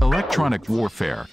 Electronic Warfare.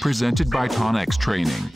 Presented by Tonex Training.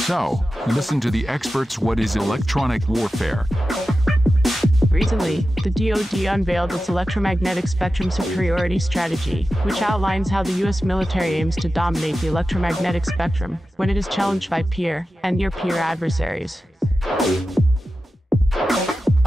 So, listen to the experts what is electronic warfare? Recently, the DoD unveiled its electromagnetic spectrum superiority strategy, which outlines how the U.S. military aims to dominate the electromagnetic spectrum when it is challenged by peer and near-peer adversaries.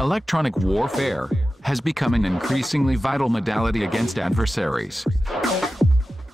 Electronic warfare has become an increasingly vital modality against adversaries.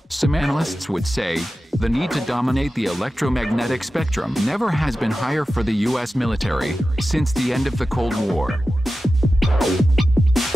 Some analysts would say the need to dominate the electromagnetic spectrum never has been higher for the U.S. military since the end of the Cold War.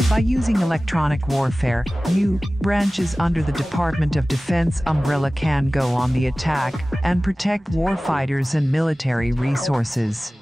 By using electronic warfare, new branches under the Department of Defense umbrella can go on the attack and protect warfighters and military resources.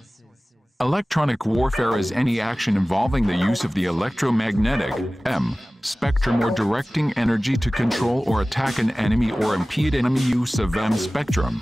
Electronic warfare is any action involving the use of the electromagnetic EM spectrum or directing energy to control or attack an enemy or impede enemy use of EM spectrum.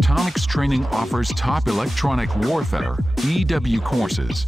Tonex Training offers top electronic warfare EW courses.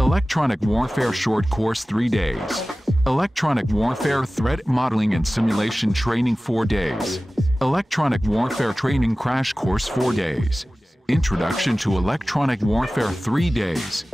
Electronic Warfare Short Course 3 days. Electronic Warfare Threat Modeling and Simulation Training 4 days. Electronic Warfare Training Crash Course 4 days. Introduction to Electronic Warfare 3 days.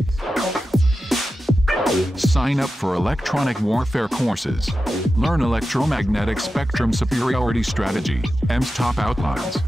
Sign up for electronic warfare courses. Learn electromagnetic spectrum superiority strategy, EMS top outlines.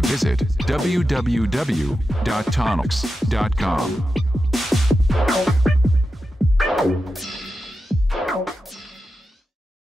Visit www.tonex.com.